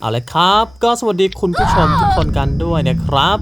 เอาลยครับ ก็สวัสดีคุณผู้ชมทุกคนกันด้วยนะครับ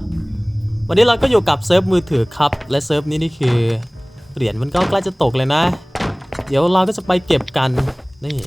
วันนี้เราก็อยู่กับเซิร์ฟมือถือครับ และเซิร์ฟนี้นี่คือเหรียญมันก็ใกล้จะตกเลยนะ เดี๋ยวเราก็จะไปเก็บกันนี่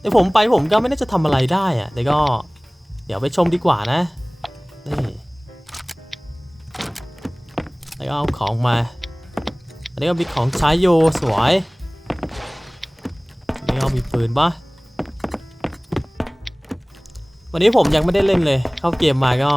เดี๋ยวผมไปผมก็ไม่น่าจะทำอะไรได้อะแต่ก็ เดี๋ยวไปชมดีกว่านะนี่แล้วก็เอาของมาอันนี้ก็มีของใช้อยู่สวยอันนี้ก็มีปืนปะ วันนี้ผมยังไม่ได้เล่นเลย เข้าเกมมาก็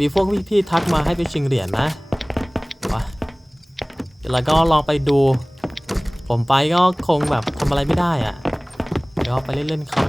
มีพวกพี่ๆทักมาให้ไปชิงเหรียญนะวะเดี๋ยวก็ลองไปดู ผมไปก็คงแบบทำอะไรไม่ได้อะ่ะ เดี๋ยวไปเล่นๆครับ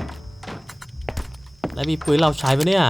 แล้วมีปืนเราใช้ปะเนี่ย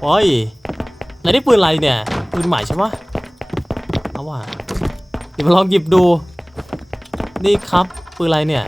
โอ้ยไหนนี่ปืนอะไรเนี่ย ปืนใหม่ใช่ปะเอาว่ะเดี๋ ยวมาลองหยิบดู นี่ครับปืนอะไรเนี่ย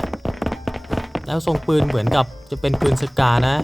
แล้วทรงปืนเหมือนกับจะเป็นปืนสกานะ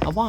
เอาว่า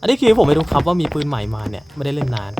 อันนี้คือผมไม่รู้ครับว่ามีปืนใหม่มาเนี่ยไม่ได้เล่นนาน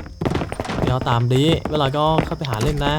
เดี๋ยวตามดีเวลาก็เข้าไปหาเล่นนะ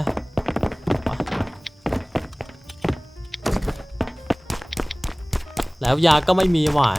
แล้วยาก็ไม่มีว่ะ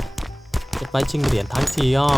จะไปชิงเหรียญทั้งทีก็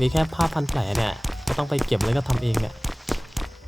มีแค่ผ้าพันแผลเนี่ยก็ต้องไปเก็บแล้วก็ทำเองเนี่ย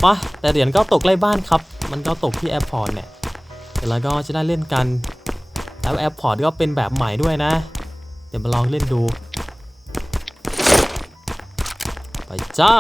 ปะแต่เหรียญก็ตกใกล้บ้านครับ มันก็ตกที่แอร์พอร์ตเนี่ยเดี๋ยวเราก็จะได้เล่นกัน แล้วแอร์พอร์ตก็เป็นแบบใหม่ด้วยนะ เดี๋ยวมาลองเล่นดู ไปจ้า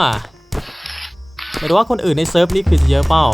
ไม่รู้ว่าคนอื่นในเซิร์ฟนี่คือเยอะเปล่า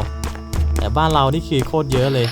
แต่บ้านเรานี่คือโคตรเยอะเลย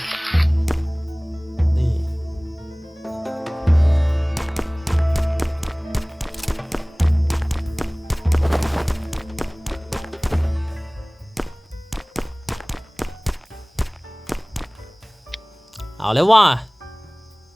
เอาเลยว่า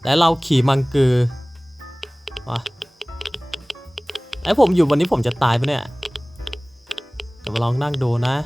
แล้วเราขี่มังกือวะไอ้ผมอยู่วันนี้ผมจะตายปะเนี่ยเดี๋ยวมาลองนั่งดูนะ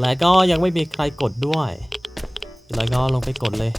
และก็ยังไม่มีใครกดด้วยเดี๋ยวก็ลงไปกดเลย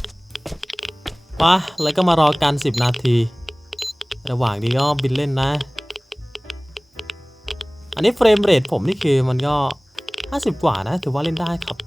ปะแล้วก็มารอกัน 10 นาที ระหว่างนี้ก็บินเล่นนะ อันนี้เฟรมเรทผมนี่คือมันก็ 50 กว่านะถือว่าเล่นได้ครับ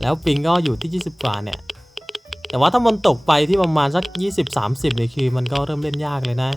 แล้วปิงก็อยู่ที่ 20 กว่าเนี่ย แต่ว่าถ้ามันตกไปที่ประมาณสัก 20-30เนี่ยคือ มันก็เริ่มเล่นยากเลยนะ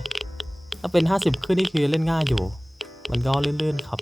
ถ้าเป็น 50 ขึ้นนี่คือเล่นง่ายอยู่ มันก็ลื่นๆครับ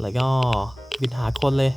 แล้วก็บินหาคนเลย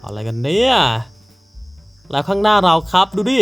อาอะไรกันเนี่ยแล้วข้างหน้าเราครับดูดิ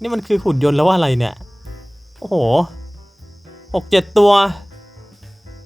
นี่มันคือหุ่นยนต์แล้วว่าอะไรเนี่ย โอ้โห หกเจ็ดตัว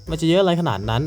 มันจะเยอะอะไรขนาดนั้น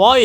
ว้ย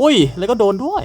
อุ้ย แล้วก็โดนด้วย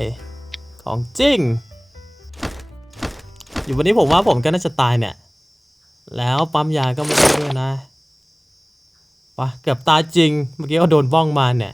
ของจริง อยู่วันนี้ผมว่าผมก็น่าจะตายเนี่ย แล้วปั๊มยาก็ไม่ได้ด้วยนะปะเกือบตายจริง เมื่อกี้ก็โดนบ้องมาเนี่ย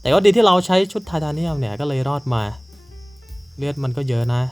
แต่ก็ดีที่เราใช้ชุดไททาเนียมเนี่ย ก็เลยรอดมา เลือดมันก็เยอะนะ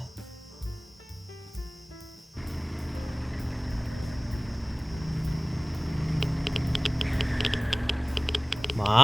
มา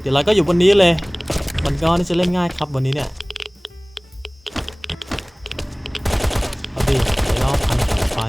เดี๋ยวเราก็อยู่บนนี้เลย มันก็น่าจะเล่นง่ายครับวันนี้เนี่ยเอาดิเดี๋ยวเราพันต่อไป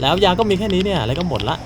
แล้วยาก็มีแค่นี้เนี่ยแล้วก็หมดละ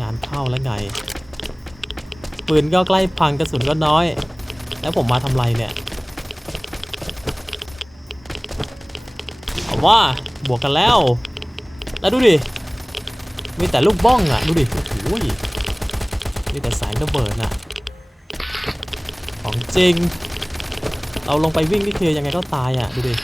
งานเข้าแล้วไง ปืนก็ใกล้พังกระสุนก็น้อย แล้วผมมาทำไรเนี่ยเอาว่าบวกกันแล้ว แล้วดูดิ มีแต่ลูกบ้องอะดูดิ โอ้โห มีแต่สายระเบิดน่ะของจริง เราลงไปวิ่งนี่คือยังไงก็ตายอะ ดูดิ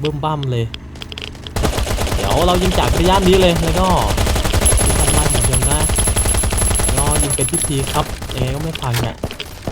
เบิ่มบ้ามเลย เดี๋ยวเรายิงจากระยะนี้เลยแล้วก็ยิงทำลายเหมือนเดิมนะแล้วก็ยิงเป็นพิธีครับยังไงก็ไม่พังเนี่ย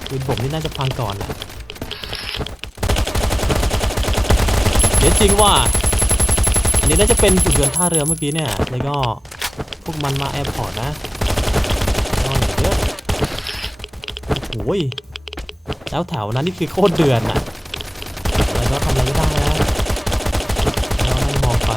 ปืนผมนี่น่าจะพังก่อนนะเดี๋ยวจริงว่าอันนี้น่าจะเป็นหุ่นยนท่าเรือเมื่อกี้เนี่ย แล้วก็พวกมันมาแอร์พอร์ตนะก็เยอะ โอ้ยแล้วแถวนั้นนี่คือโคตรเดือนอะอะไรก็ทำอะไรไม่ได้นะเราไม่มองไป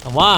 แต่ว่า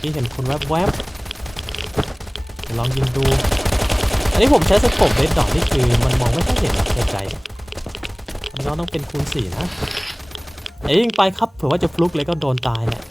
ที่เห็นคนแวบๆเดี๋ยวลองยิงดู อันนี้ผมใช้สโคปเรดดอทนี่คือมันมองไม่ค่อยเห็นหรอกไกลๆแล้วก็ต้องเป็นคูณสี่นะเอ้ยยิงไปครับเผื่อว่าจะฟลุกเลยก็โดนตายเนี่ย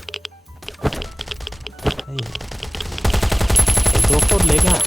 ตัวโคตรเล็กอะ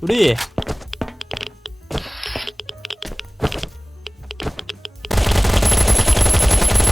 ดูดิ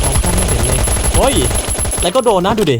มองข้ามไม่เห็นเลยโอ้ย แล้วก็โดนนะดูดิ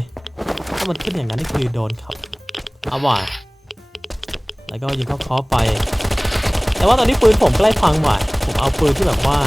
ถ้ามันขึ้นอย่างนั้นนี่คือโดนครับเอาว่ะแล้วก็ยิงเข้าคอไป แต่ว่าตอนนี้ปืนผมใกล้พังว่ะ ผมเอาปืนที่แบบว่า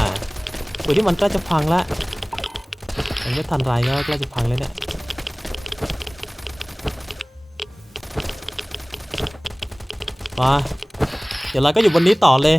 ปืนที่มันใกล้จะพังละยังไม่ทันไรก็ใกล้จะพังเลยเนี่ย มาเดี๋ยวเราก็อยู่บนนี้ต่อเลย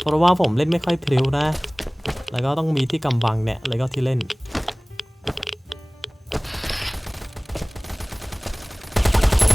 เพราะว่าผมเล่นไม่ค่อยพริ้วนะ แล้วก็ต้องมีที่กำบังเนี่ย แล้วก็ที่เล่น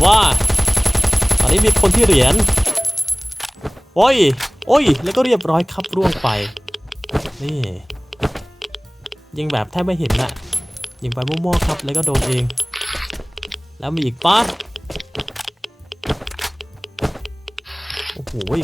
ว่า ตอนนี้มีคนที่เหรียญ โอ้ย โอ้ย แล้วก็เรียบร้อยครับร่วงไป นี่ ยิงแบบแทบไม่เห็นนะยิงไปมั่วๆครับ แล้วก็โดนเอง แล้วมีอีกปะ ย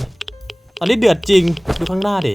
ตอนนี้เดือดจริง ดูข้างหน้าดิ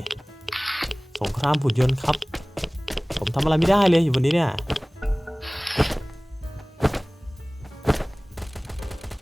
สงครามหุ่นยนต์ครับ ผมทำอะไรไม่ได้เลยอยู่วันนี้เนี่ย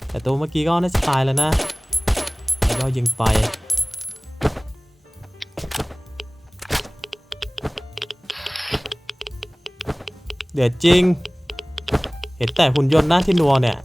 แต่ตัวเมื่อกี้ก็น่าจะตายแล้วนะแล้วก็ยิงไปเดือดจริง เห็นแต่หุ่นยนต์หน้าที่นัวเนี่ย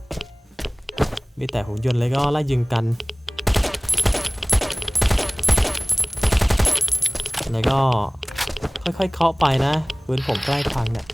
มีแต่หุ่นยนต์เลยก็ไล่ยิงกัน แล้วก็ค่อยๆเคาะไปนะปืนผมใกล้พังเนี่ย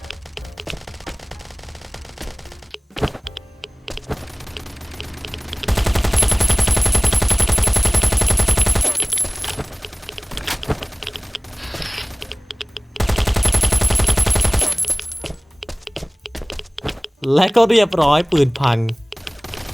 และก็เรียบร้อยปืนพัง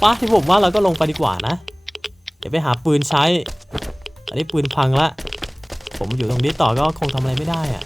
ป้าที่ผมว่าเราก็ลงไปดีกว่านะ เดี๋ยวไปหาปืนใช้ อันนี้ปืนพังละ ผมอยู่ตรงนี้ต่อก็คงทำอะไรไม่ได้อะ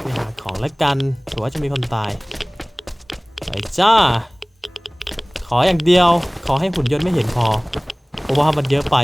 ไปหาของแล้วกันถือว่าจะมีคนตายไปจ้า ขออย่างเดียว ขอให้หุ่นยนต์ไม่เห็นพอเพราะว่ามันเยอะไป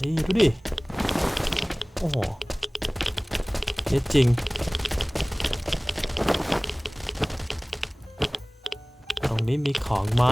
นี่ดูดิ โอ้โหเยอะจริง ตรงนี้มีของไหม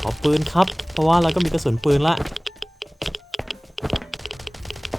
ขอปืนครับ เพราะว่าเราก็มีกระสุนปืนละ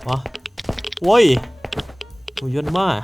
วะโว้ยหุยนมาก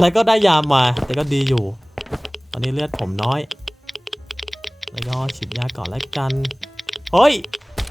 แล้วก็ได้ยามา แต่ก็ดีอยู่ ตอนนี้เลือดผมน้อย แล้วก็ฉีดยาก่อนแล้วกัน เฮ้ย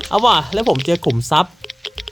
เอาว่ะ แล้วผมเจอขุมทรัพย์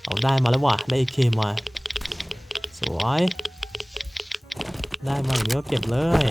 เอาได้มาแล้วว่ะ ได้เคมา สวย ได้มาอย่างนี้ก็เก็บเลย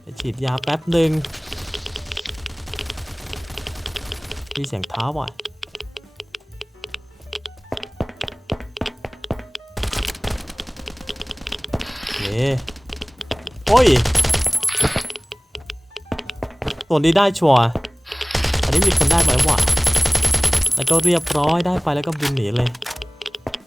ไปฉีดยาแป๊บหนึ่งมีเสียงเท้าว่ะ โอเคโอ้ยตัวนี้ได้ชัวร์อันนี้มีคนได้ไหมวะแล้วก็เรียบร้อยได้ไปแล้วก็บินหนีเลย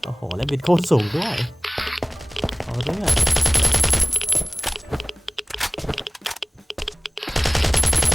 โอ้โห แล้วบินโคตรสูงด้วย เอาเรื่อง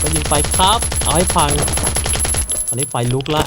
ก็ยิงไปครับ เอาให้พัง อันนี้ไฟลุกละ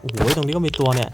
โอ้โห ตรงนี้ก็มีตัวเนี่ย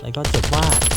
แล้วก็เจ็บมาก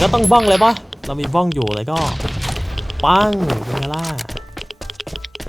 ก็ต้องบ้องเลยปะเรามีบ้องอยู่เลยก็ ปังเป็นไงล่ะ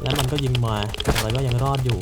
แล้วมันก็ยิงมาแล้วก็ยังรอดอยู่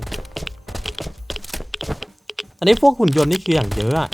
อันนี้พวกหุ่นยนต์นี่คืออย่างเยอะอะ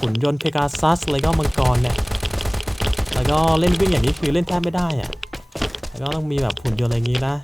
หุ่นยนต์เพกาซัสแล้วก็มังกรเนี่ย แล้วก็เล่นวิ่งอย่างนี้คือเล่นแทบไม่ได้อะแล้วก็ต้องมีแบบหุ่นยนต์อะไรงนี้นะ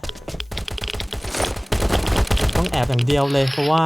ต้องแอบอย่างเดียวเลยเพราะว่า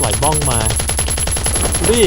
ปล่อยบ้องมาดิ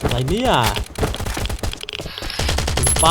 อะไรเนี่ย ไป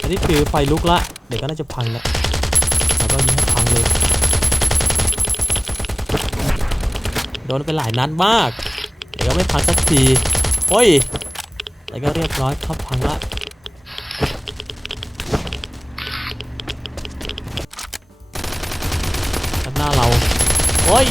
อันนี้คือไฟลุกละ เดี๋ยวก็น่าจะพังล้วแล้วก็ยิงให้พังเลย โดนไปหลายนัดมาก เดี๋ยวก็ไม่พังสักทีโอ้ยแล้วก็เรียบร้อยครับพังละข้างหน้าเราโอ้ย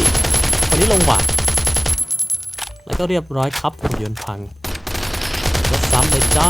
คนนี้ลงว่ะ แล้วก็เรียบร้อยครับหุ่นยนต์พังแล้วก็ซ้ำเลยจ้า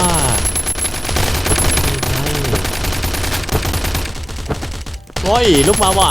โอ้ยลุกมาว่ะ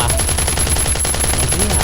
เนี่ย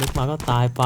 ลึกมาก็ตายไป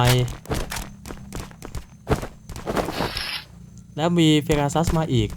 แล้วมีเฟกาซัสมาอีก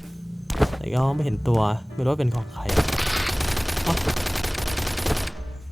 แต่ก็ไม่เห็นตัว ไม่รู้ว่าเป็นของใครอ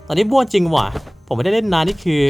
ตอนนี้บ้วนจริงว่ะ ผมไม่ได้เล่นนานนี่คือ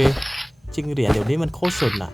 จริงเหรียญเดี๋ยวนี้มันโคตรสุดน่ะ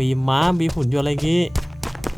มีม้า มีหุ่นยนต์อะไรอย่างงี้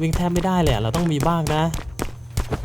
วิ่งแทบไม่ได้เลยอะเราต้องมีบ้างนะ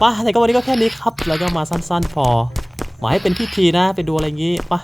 ป่ะแต่ก็วันนี้ก็แค่นี้ครับแล้วก็มาสั้น ๆ พอ หมายให้เป็นพิธีนะ ไปดูอะไรอย่างงี้ป่ะ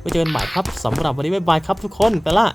ไว้เจอกันใหม่ครับสำหรับวันนี้บ๊ายบายครับทุกคนไปละ